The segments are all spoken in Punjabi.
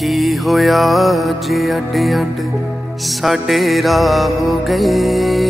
ਕੀ ਹੋਇਆ ਜੇ ਅੱਡ ਅੱਡ ਸਾਡੇ ਰਾਹ ਹੋ ਗਏ?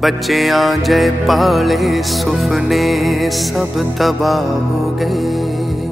ਬੱਚਿਆਂ ਜੈ ਪਾਲੇ ਸੁਪਨੇ ਸਭ ਤਬਾਹ ਹੋ ਗਏ।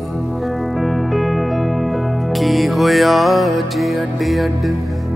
ਕੀ ਹੋਇਆ ਜੇ ਅੱਡ ਅੱਡ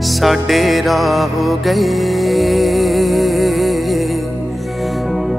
ਸਾਡੇ ਰਾਹ ਹੋ ਗਏ?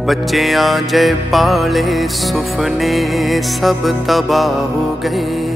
ਬੱਚਿਆਂ ਜੈ ਪਾਲੇ ਸੁਫਨੇ ਸਭ ਤਬਾਹ ਹੋ ਗਏ।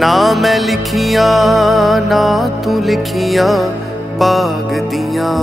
ਨਾ ਮੈਂ ਲਿਖੀਆਂ, ਨਾ ਤੂੰ ਲਿਖੀਆਂ ਭਾਗ ਦੀਆਂ।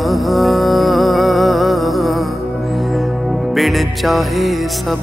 ਬਿਨ ਚਾਹੇ ਸਭ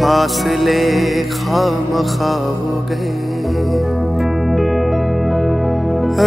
ਫਾਸਲੇ ਖਾਮਖਾ ਹੋ ਗਏ।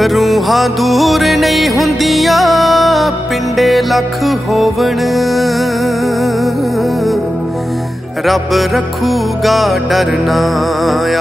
ਰੂਹਾਂ ਦੂਰ ਨਹੀਂ ਹੁੰਦੀਆਂ ਪਿੰਡੇ ਲੱਖ ਹੋਵਣ। ਰੱਬ ਰੱਖੂਗਾ ਡਰਨਾ,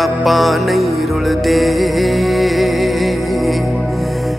ਆਪਾਂ ਨਹੀਂ ਰੁਲਦੇ।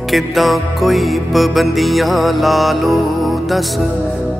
ਕਿਦਾਂ ਕੋਈ ਪਾਬੰਦੀਆਂ ਲਾ ਲੋ, ਦਸ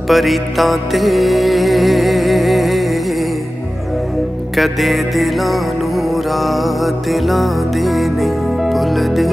ਪਰੀਤਾਂ ਤੇ। ਕਦੇ ਦਿਲਾਂ ਨੂੰ ਰਾਹ ਦਿਲਾਂ ਦੇ ਨਹੀਂ ਭੁੱਲਦੇ।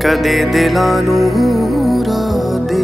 ਕਦੇ ਦਿਲਾਂ ਨੂੰ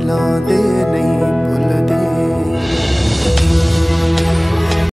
ਰਾਹ ਦਿਲਾਂ ਦੇ ਨਹੀਂ